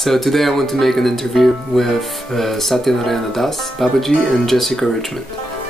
So today I want to make an interview with uh, Satyanarayana Das, Babaji and Jessica Richmond,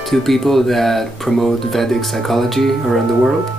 two people that promote Vedic psychology around the world.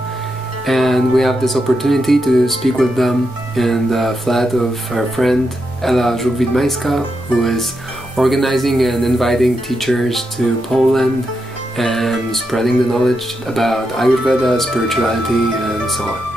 And we have this opportunity to speak with them in the flat of our friend Ella Żugwit-Majska, who is organizing and inviting teachers to Poland and spreading the knowledge about Ayurveda, spirituality, and so on.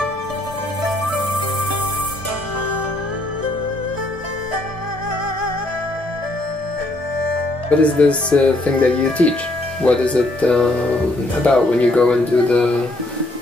What is this uh, thing that you teach? What is it uh, about when you go and do the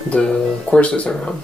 the courses around?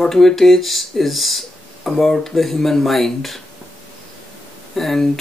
What we teach is about the human mind, and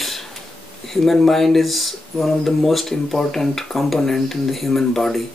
human mind is one of the most important component in the human body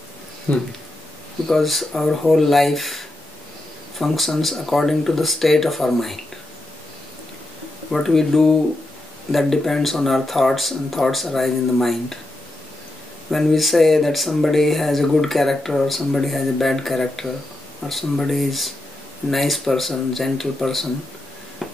Hmm. because our whole life functions according to the state of our mind. What we do that depends on our thoughts and thoughts arise in the mind. When we say that somebody has a good character or somebody has a bad character or somebody is a nice person, gentle person,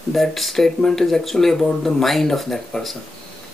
that statement is actually about the mind of that person.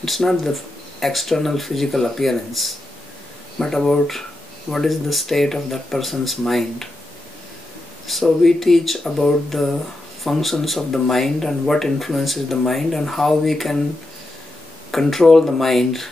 It's not the external physical appearance, but about what is the state of that person's mind. So we teach about the functions of the mind and what influences the mind and how we can control the mind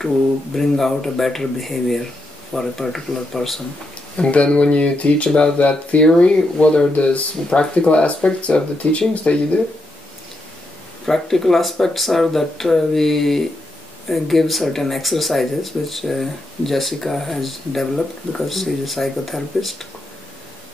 to bring out a better behavior for a particular person. And then when you teach about that theory, what are the practical aspects of the teachings that you do? Practical aspects are that uh, we uh, give certain exercises which uh, Jessica has developed because she is a psychotherapist,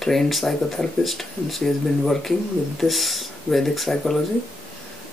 trained psychotherapist, and she has been working with this Vedic psychology.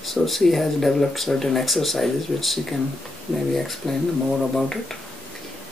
So she has developed certain exercises which she can maybe explain more about it.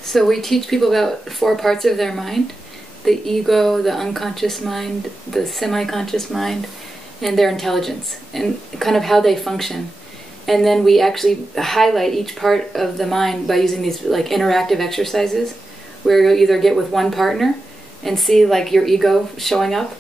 So we teach people about four parts of their mind the ego, the unconscious mind, the semi conscious mind, and their intelligence, and kind of how they function. And then we actually highlight each part of the mind by using these like interactive exercises where you'll either get with one partner and see like your ego showing up,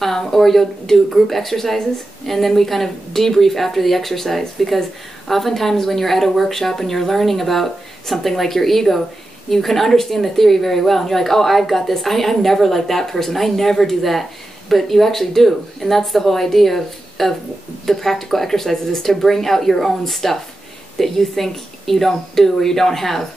um, or you'll do group exercises, and then we kind of debrief after the exercise because oftentimes when you're at a workshop and you're learning about something like your ego, you can understand the theory very well, and you're like, oh, I've got this. I, I'm never like that person. I never do that. But you actually do, and that's the whole idea of, of the practical exercises is to bring out your own stuff that you think you don't do or you don't have.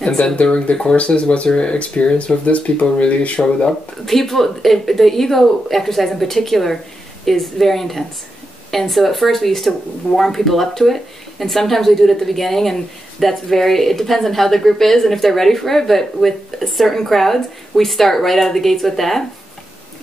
And so- then during the courses, was your experience with this? People really showed up? people it, the ego exercise in particular is very intense and so at first we used to warm people up to it and sometimes we do it at the beginning and that's very it depends on how the group is and if they're ready for it but with certain crowds we start right out of the gates with that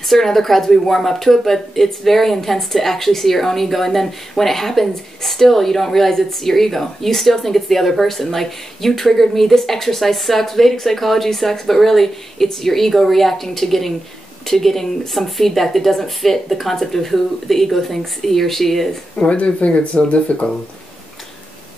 certain other crowds we warm up to it but it's very intense to actually see your own ego. And then when it happens still you don't realize it's your ego. You still think it's the other person. Like you triggered me. This exercise sucks. Vedic psychology sucks. But really it's your ego reacting to getting to getting some feedback that doesn't fit the concept of who the ego thinks he or she is. Why do you think it's so difficult?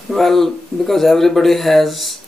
Well, because everybody has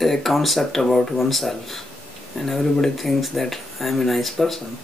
a concept about oneself, and everybody thinks that I'm a nice person.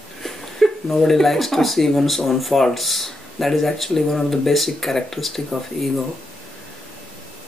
Nobody likes to see one's own faults. That is actually one of the basic characteristic of ego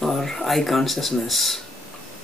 or I consciousness.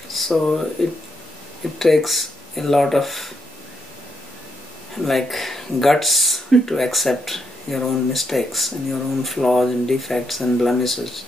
So it it takes a lot of like guts to accept your own mistakes and your own flaws and defects and blemishes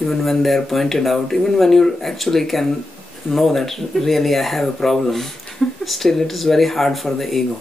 even when they are pointed out, even when you actually can know that really I have a problem, still it is very hard for the ego.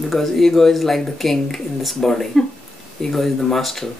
Because ego is like the king in this body. ego is the master.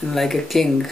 And like a king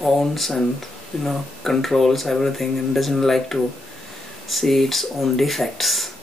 owns and you know controls everything and doesn't like to see its own defects.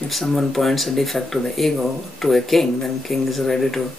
If someone points a defect to the ego, to a king, then king is ready to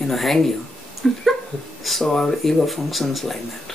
you know hang you. So our ego functions like that.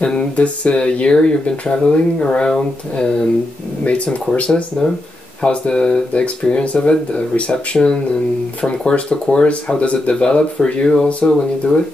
And this uh, year you've been traveling around and made some courses, no? How's the, the experience of it, the reception, and from course to course, how does it develop for you also when you do it?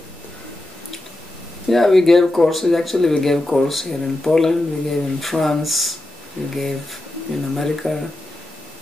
Yeah, we gave courses. Actually, we gave course here in Poland. We gave in France. We gave in America,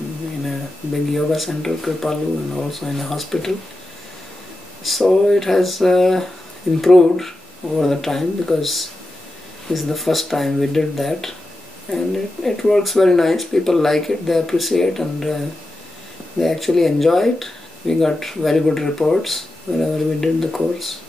in a big yoga center, Kripalu, and also in a hospital. So it has uh, improved over the time because this is the first time we did that, and it, it works very nice. People like it, they appreciate, and uh, they actually enjoy it. We got very good reports whenever we did the course,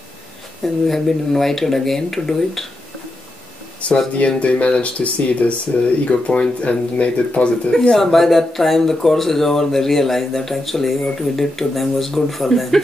and we have been invited again to do it. So at the end, they managed to see this uh, ego point and made it positive. Yeah, So- by that time the course is over, they realize that actually what we did to them was good for them.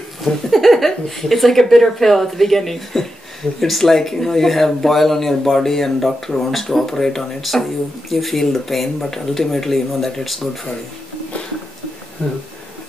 It's like a bitter pill at the beginning. it's like you know you have boil on your body and doctor wants to operate on it, so you you feel the pain, but ultimately you know that it's good for you.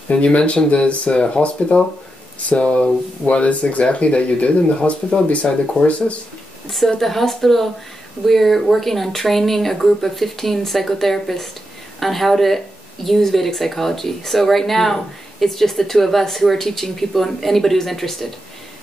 And you mentioned this uh, hospital. So what is exactly that you did in the hospital beside the courses? So at the hospital, we're working on training a group of 15 psychotherapists on how to use Vedic psychology. So right now, it's just the two of us who are teaching people and anybody who's interested.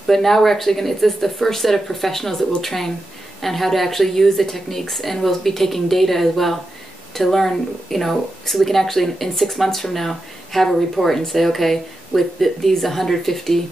But now we're actually going to, this is the first set of professionals that we'll train and how to actually use the techniques and we'll be taking data as well to learn, you know, so we can actually in, in six months from now have a report and say, okay, with th these 150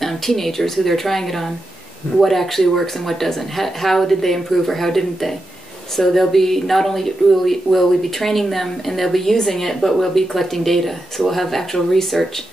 um, teenagers who they're trying it on, Hmm. what actually works and what doesn't. How, how did they improve or how didn't they? So they'll be not only will we, will we be training them and they'll be using it, but we'll be collecting data. So we'll have actual research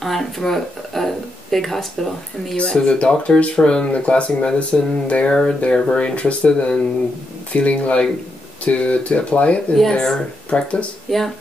on from a, a big hospital in the U.S. So the doctors from the classic medicine there, they're very interested in feeling like to, to apply it in Yes. their practice. yeah,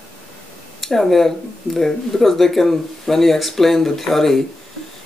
Yeah, they are they, because they can when you explain the theory,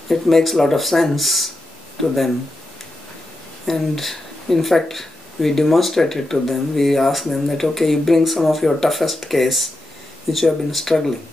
it makes a lot of sense to them. And in fact, we demonstrate it to them. We ask them that okay, you bring some of your toughest case, which you have been struggling.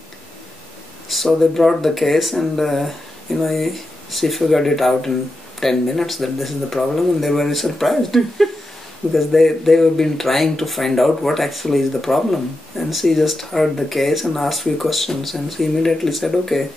So they brought the case, and uh, you know, she figured it out in ten minutes that this is the problem, and they were very surprised. because they they have been trying to find out what actually is the problem and she just heard the case and asked few questions and she immediately said okay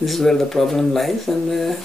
this is where the problem lies and uh,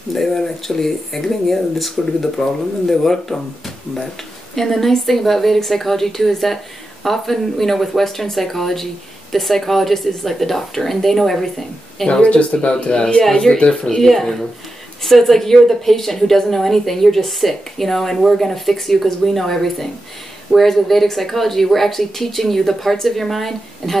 they were actually agreeing yeah this could be the problem and they worked on that and the nice thing about Vedic psychology too is that often, you know, with Western psychology, the psychologist is like the doctor and they know everything. And I you're was the- just about to ask, Yeah, what's you're the difference yeah. between them? So it's like you're the patient who doesn't know anything. You're just sick, you know, and we're going to fix you because we know everything. Whereas with Vedic psychology, we're actually teaching you the parts of your mind and how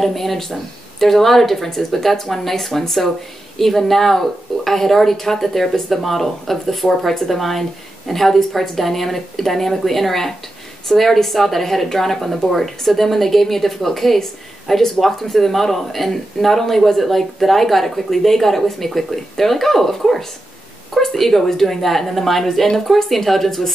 to manage them. There's a lot of differences, but that's one nice one. So even now, I had already taught the therapist the model of the four parts of the mind and how these parts dynamic, dynamically interact. So they already saw that I had it drawn up on the board. So then when they gave me a difficult case, I just walked them through the model. And not only was it like that I got it quickly, they got it with me quickly. They're like, oh, of course of course the ego was doing that and then the mind was and of course the intelligence was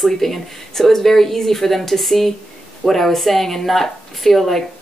sleeping and so it was very easy for them to see what i was saying and not feel like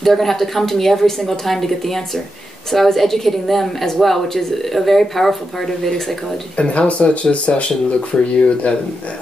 they're going to have to come to me every single time to get the answer so i was educating them as well which is a very powerful part of vedic psychology And how such a session look for you? That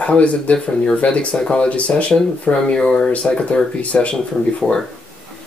how is it different? Your Vedic psychology session from your psychotherapy session from before?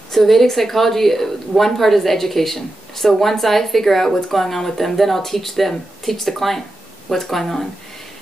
So Vedic psychology, one part is education. So once I figure out what's going on with them, then I'll teach them, teach the client what's going on.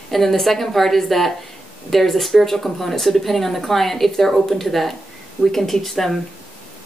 And then the second part is that there's a spiritual component. So depending on the client, if they're open to that, we can teach them,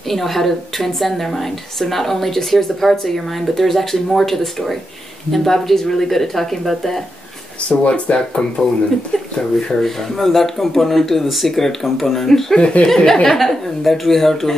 you know, how to transcend their mind. So not only just here's the parts of your mind, but there's actually more to the story. And mm-hmm. Babaji's really good at talking about that. So what's that component that we heard about? well that component is the secret component. And that we have to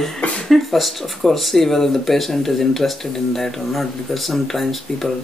first of course see whether the patient is interested in that or not because sometimes people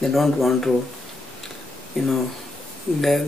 they don't want to you know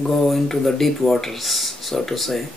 go into the deep waters so to say.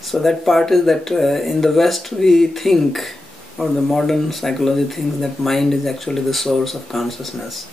So that part is that uh, in the west we think or the modern psychology thinks that mind is actually the source of consciousness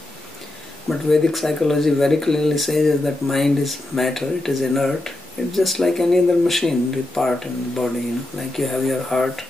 but vedic psychology very clearly says that mind is matter it is inert. It's just like any other machine the part in the body you know like you have your heart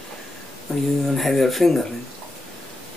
or you even have your finger. You know.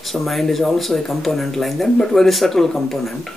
so mind is also a component like that but very subtle component.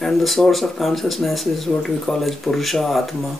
And the source of consciousness is what we call as purusha atma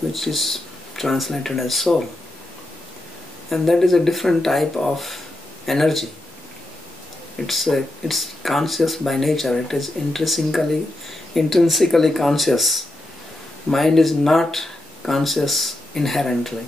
which is translated as soul. And that is a different type of energy it's uh, it's conscious by nature it is intrinsically intrinsically conscious mind is not conscious inherently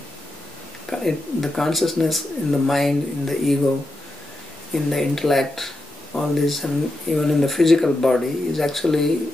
it, the consciousness in the mind in the ego in the intellect all this, and even in the physical body, is actually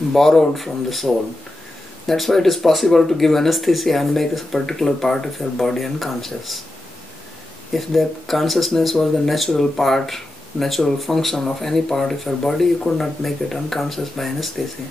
borrowed from the soul. That's why it is possible to give anesthesia and make a particular part of your body unconscious. If the consciousness was the natural part, natural function of any part of your body, you could not make it unconscious by anesthesia.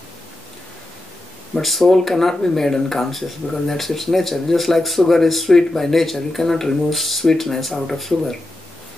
But soul cannot be made unconscious because that's its nature. Just like sugar is sweet by nature, you cannot remove sweetness out of sugar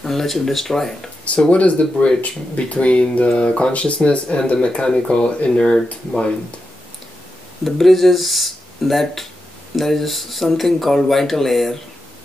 unless you destroy it. So, what is the bridge between the consciousness and the mechanical inert mind? The bridge is that there is something called vital air.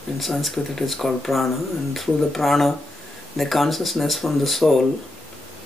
In Sanskrit, it is called prana, and through the prana, the consciousness from the soul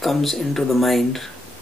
comes into the mind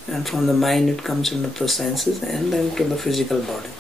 and from the mind it comes into the senses and then to the physical body.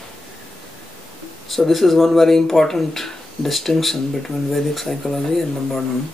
So this is one very important distinction between Vedic psychology and the modern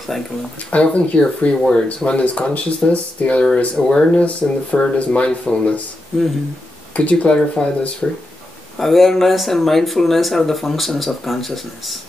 psychology. I often hear three words. One is consciousness, the other is awareness, and the third is mindfulness. Mm-hmm. Could you clarify those three? Awareness and mindfulness are the functions of consciousness.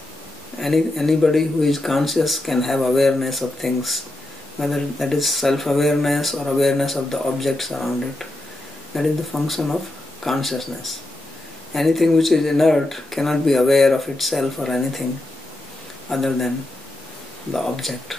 Any anybody who is conscious can have awareness of things whether that is self-awareness or awareness of the objects around it. That is the function of consciousness. Anything which is inert cannot be aware of itself or anything other than the object.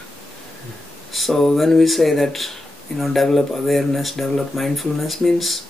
So when we say that you know develop awareness, develop mindfulness means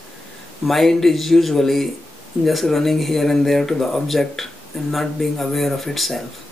mind is usually just running here and there to the object and not being aware of itself.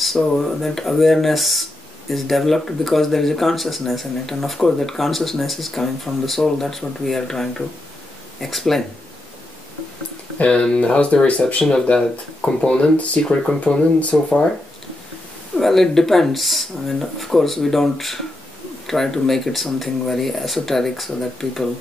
So that awareness is developed because there is a consciousness in it. And of course that consciousness is coming from the soul. That's what we are trying to explain. And how's the reception of that component secret component so far? Well it depends. I mean of course we don't try to make it something very esoteric so that people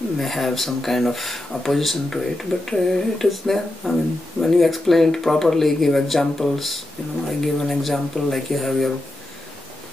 may have some kind of opposition to it but uh, it is there i mean when you explain it properly give examples you know i give an example like you have your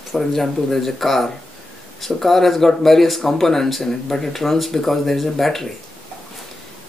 for example, there is a car. So car has got various components in it, but it runs because there is a battery.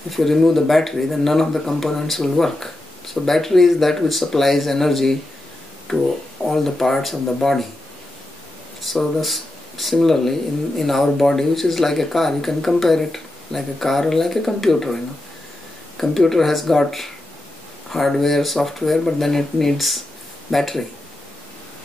If you remove the battery, then none of the components will work. So battery is that which supplies energy to all the parts of the body. So this similarly in, in our body, which is like a car, you can compare it like a car or like a computer, you know. Computer has got hardware, software, but then it needs battery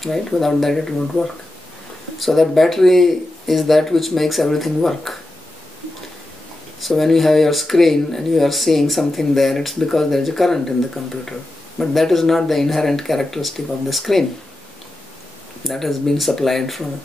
right? Without that it won't work. So that battery is that which makes everything work. So when you have your screen and you are seeing something there it's because there is a current in the computer. But that is not the inherent characteristic of the screen. That has been supplied from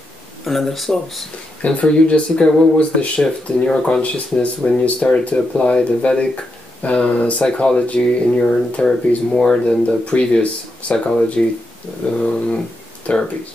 another source and for you jessica what was the shift in your consciousness when you started to apply the vedic uh, psychology in your therapies more than the previous psychology um, therapies.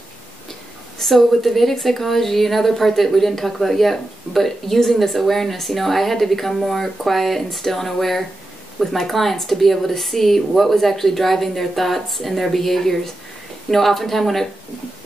So with the Vedic psychology, another part that we didn't talk about yet, but using this awareness, you know, I had to become more quiet and still and aware with my clients to be able to see what was actually driving their thoughts and their behaviors. You know, oftentimes when a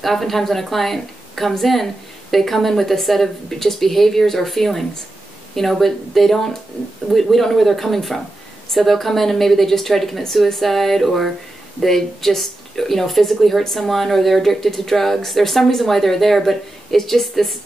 oftentimes when a client comes in, they come in with a set of just behaviors or feelings, you know, but they don't we, we don't know where they're coming from. So they'll come in and maybe they just tried to commit suicide or they just you know physically hurt someone or they're addicted to drugs. There's some reason why they're there but it's just this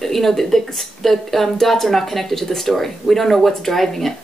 you know the, the, the um, dots are not connected to the story. We don't know what's driving it.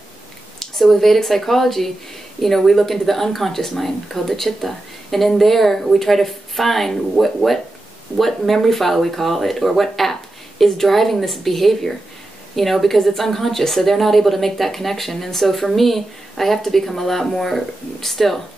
So with vedic psychology you know we look into the unconscious mind called the chitta. And in there we try to find what what what memory file we call it or what app is driving this behavior you know because it's unconscious so they're not able to make that connection. And so for me i have to become a lot more still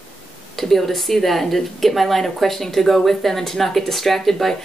to be able to see that and to get my line of questioning to go with them and to not get distracted by,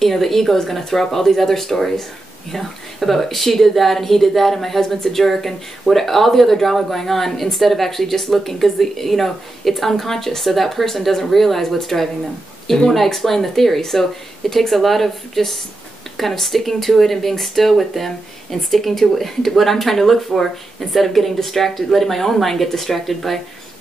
you know, the ego is going to throw up all these other stories, you know, about she did that and he did that and my husband's a jerk and what all the other drama going on instead of actually just looking because the you know it's unconscious so that person doesn't realize what's driving them even mm-hmm. when I explain the theory. So it takes a lot of just kind of sticking to it and being still with them and sticking to what I'm trying to look for instead of getting distracted, letting my own mind get distracted by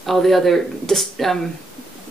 all the other just um,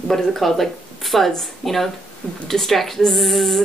what is it called like fuzz you know distraction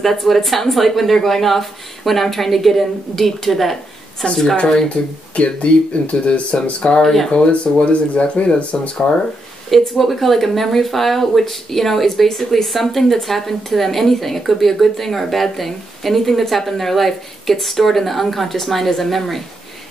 that's what it sounds like when they're going off when i'm trying to get in deep to that samskara. so you're trying to get deep into the samskara yeah. you call it so what is exactly that samskara it's what we call like a memory file, which you know is basically something that's happened to them. Anything. It could be a good thing or a bad thing. Anything that's happened in their life gets stored in the unconscious mind as a memory.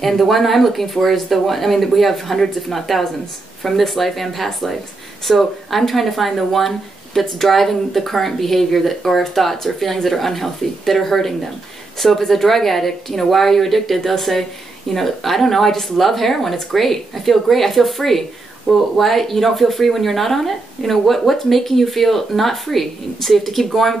And the one I'm looking for is the one. I mean, we have hundreds, if not thousands, from this life and past lives. So I'm trying to find the one that's driving the current behavior that, or thoughts or feelings that are unhealthy, that are hurting them. So if it's a drug addict, you know, why are you addicted? They'll say, you know, I don't know, I just love heroin. It's great. I feel great. I feel free. Well, why you don't feel free when you're not on it? You know, what what's making you feel not free? So you have to keep going with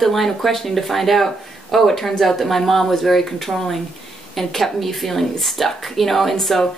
the line of questioning to find out. Oh, it turns out that my mom was very controlling, and kept me feeling stuck. You know, and so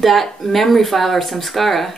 that memory file or samskara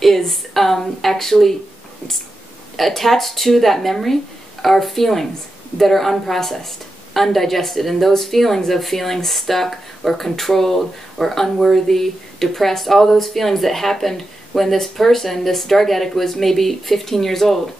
is um, actually attached to that memory are feelings that are unprocessed, undigested, and those feelings of feeling stuck or controlled or unworthy, depressed, all those feelings that happened when this person, this drug addict, was maybe 15 years old.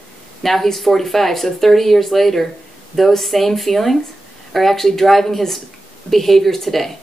Now he's 45, so 30 years later, those same feelings are actually driving his behaviors today.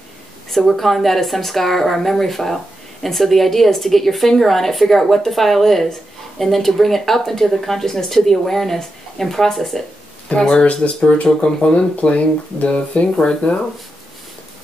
So we're calling that a samskar or a memory file. And so the idea is to get your finger on it, figure out what the file is, and then to bring it up into the consciousness, to the awareness, and process it. And where is the spiritual component playing the thing right now?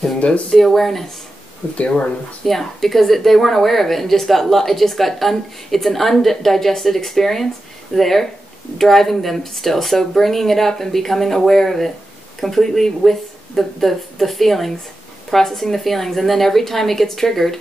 In this? The awareness. With the awareness. Yeah, because it, they weren't aware of it and just got lo- it just got un- it's an undigested experience there driving them still. So bringing it up and becoming aware of it completely with the, the the feelings, processing the feelings and then every time it gets triggered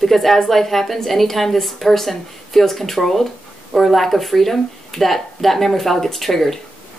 because as life happens, anytime this person feels controlled or lack of freedom, that that memory file gets triggered.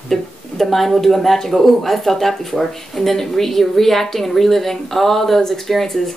The, the mind will do a match and go, "Ooh, I've felt that before," and then re- you're reacting and reliving all those experiences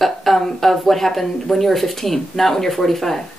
um, of what happened when you were 15, not when you're 45.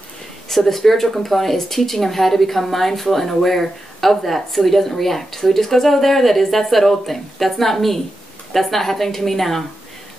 So the spiritual component is teaching him how to become mindful and aware of that, so he doesn't react. So he just goes, "Oh, there that is. That's that old thing. That's not me. That's not happening to me now.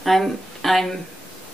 I'm I'm."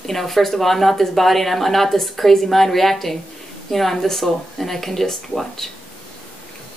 You know, first of all, I'm not this body and I'm not this crazy mind reacting. You know, I'm the soul and I can just watch.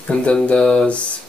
And then does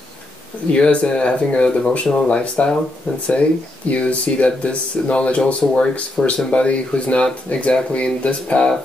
you as a, having a devotional lifestyle and say you see that this knowledge also works for somebody who's not exactly in this path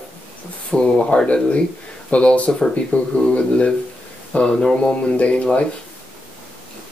full-heartedly but also for people who live a normal mundane life?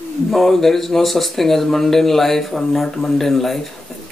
No there is no such thing as mundane life or not mundane life.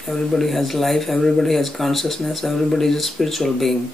Everybody has life everybody has consciousness everybody is a spiritual being.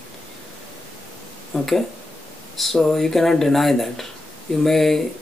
Okay? So you cannot deny that. You may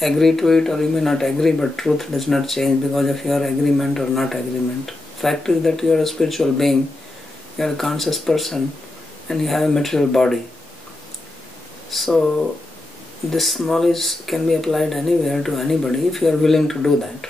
agree to it or you may not agree, but truth does not change because of your agreement or not agreement. Fact is that you are a spiritual being, you are a conscious person, and you have a material body. So, this knowledge can be applied anywhere to anybody if you are willing to do that.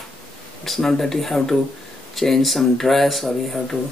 It's not that you have to change some dress or you have to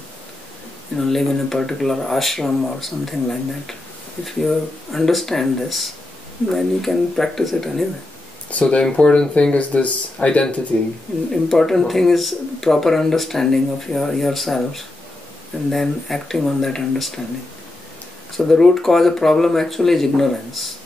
you know live in a particular ashram or something like that. If you understand this, then you can practice it anywhere. So the important thing is this identity. Important thing is proper understanding of your yourself and then acting on that understanding. So the root cause of problem actually is ignorance.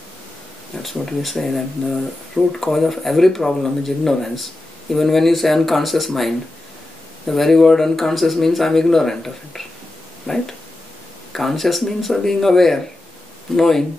That's what we say that the root cause of every problem is ignorance. Even when you say unconscious mind, the very word unconscious means I'm ignorant of it. Right? Conscious means being aware, knowing,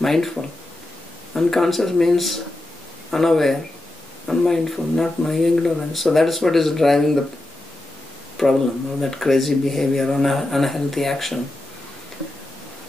mindful. Unconscious means unaware, unmindful, not knowing, ignorance. So that is what is driving the problem or that crazy behavior, unhealthy action.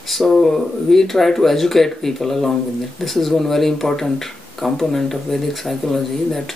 So we try to educate people along with it. This is one very important component of Vedic psychology that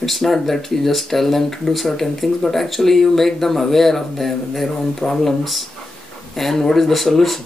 it's not that you just tell them to do certain things, but actually you make them aware of their, their own problems and what is the solution.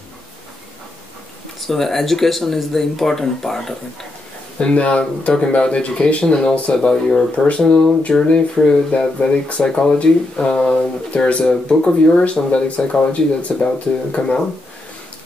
So the education is the important part of it. And now talking about education and also about your personal journey through that Vedic psychology, uh, there's a book of yours on Vedic psychology that's about to come out.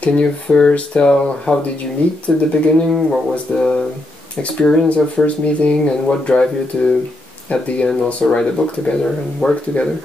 Can you first tell how did you meet at the beginning? What was the experience of first meeting, and what drive you to, at the end, also write a book together and work together?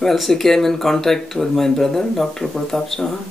Well, she came in contact with my brother, Dr. Pratap Chauhan,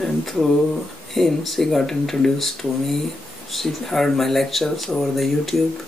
and through him, she got introduced to me. She heard my lectures over the YouTube,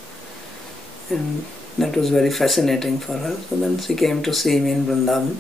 and that was very fascinating for her. So then she came to see me in Vrindavan,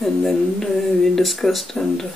and then uh, we discussed, and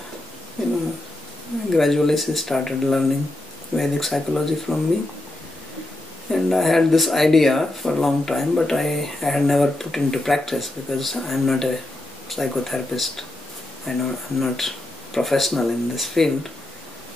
you know, gradually she started learning Vedic psychology from me. And I had this idea for a long time, but I, I had never put into practice because I'm not a psychotherapist. I know I'm not professional in this field.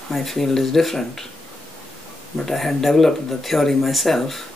My field is different. But I had developed the theory myself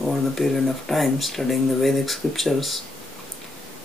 over the period of time studying the Vedic scriptures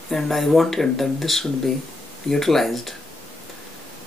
and I wanted that this should be utilized.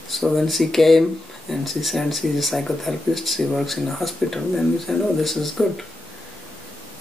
So when she came and she said she's a psychotherapist, she works in a hospital, then we said, oh, this is good.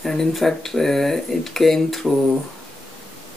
And in fact, uh, it came through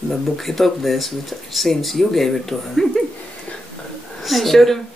the book Hitopdesh, which it seems you gave it to her. I showed him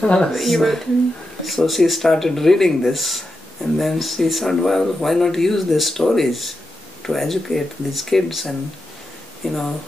what you wrote to me. So she started reading this, and then she said, well, why not use these stories to educate these kids and, you know,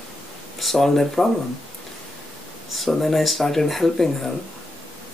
solve their problem. So then I started helping her,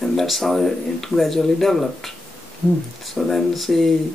and that's how it gradually developed. Hmm. So then she,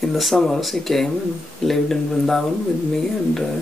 in the summer, she came and lived in Vrindavan with me, and uh,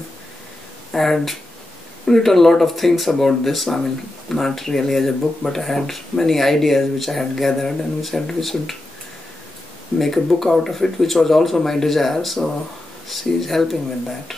I had written a lot of things about this. I mean, not really as a book, but I had many ideas which I had gathered, and we said we should make a book out of it, which was also my desire. So she is helping with that.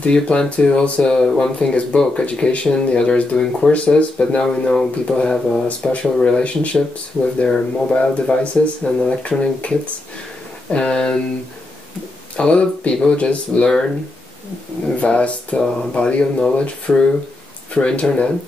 Do you plan to also, one thing is book education, the other is doing courses, but now we know people have uh, special relationships with their mobile devices and electronic kits. And a lot of people just learn vast uh, body of knowledge through through internet.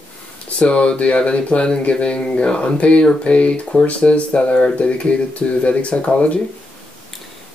So, do you have any plan in giving uh, unpaid or paid courses that are dedicated to Vedic psychology?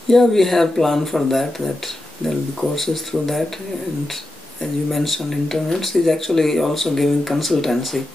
Yeah, we have plan for that. That there will be courses through that, and as you mentioned, internet is actually also giving consultancy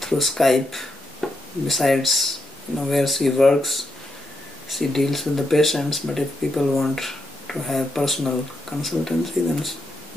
through Skype. Besides, you know, where she works, she deals with the patients. But if people want to have personal consultancy, then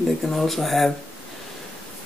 they can also have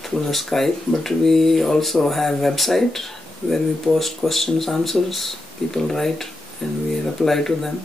through the Skype. But we also have website where we post questions, answers. People write, and we reply to them.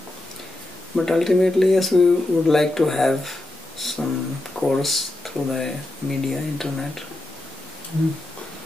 But ultimately, yes, we would like to have some course through the media, internet.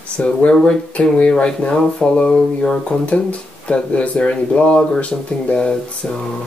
So where, where can we right now follow your content? That is there any blog or something that uh,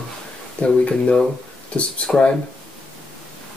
that we can know to subscribe?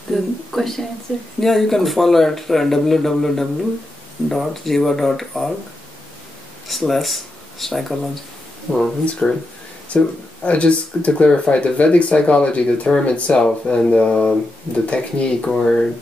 The question answer. Yeah, you can follow at uh, www.jiva.org slash psychology. Oh, that's great. So uh, just to clarify, the Vedic psychology, the term itself, and uh, the technique or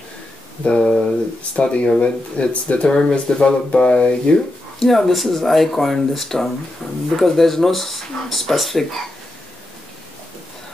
the study of it, it's the term is developed by you. Yeah, this is I coined this term um, because there's no specific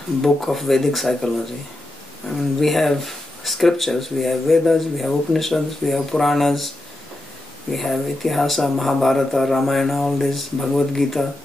book of Vedic psychology. I mean, we have scriptures, we have Vedas, we have Upanishads, we have Puranas, we have Itihasa, Mahabharata, Ramayana, all this, Bhagavad Gita.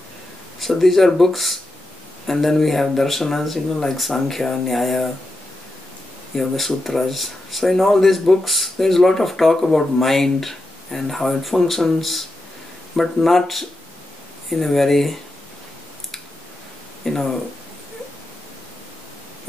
So these are books, and then we have darshanas, you know, like Sankhya, Nyaya, Yoga Sutras. So in all these books, there is a lot of talk about mind and how it functions, but not in a very, you know,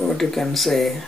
what you can say,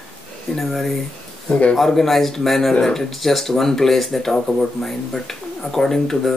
in a very Okay. organized manner Yeah. that it's just one place they talk about mind, but according to the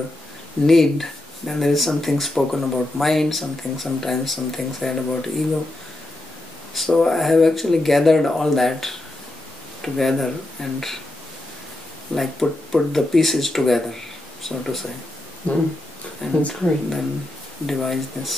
need, then there is something spoken about mind, something sometimes something said about ego. So I have actually gathered all that together and like put put the pieces together, so to say, Mm, and that's great. then devise this.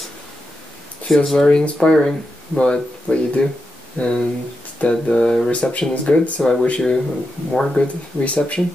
Feels very inspiring what what you do, and that the reception is good. So I wish you more good reception.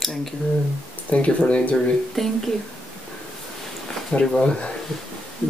Thank you. And thank you for the interview. Thank you. Haribol.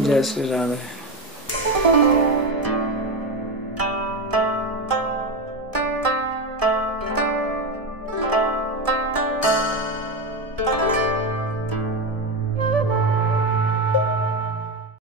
Jai Sri Radha.